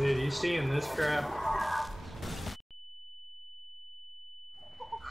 Dude, you seeing this crap?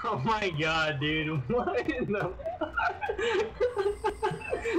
Oh my god, dude. What in the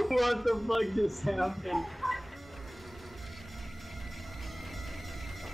What the fuck just happened?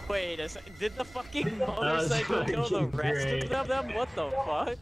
Wait a sec. Did the fucking motorcycle motorcycle kill the rest great. of them? What the fuck?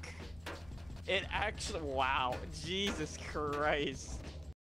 It actually. Wow. Jesus Christ.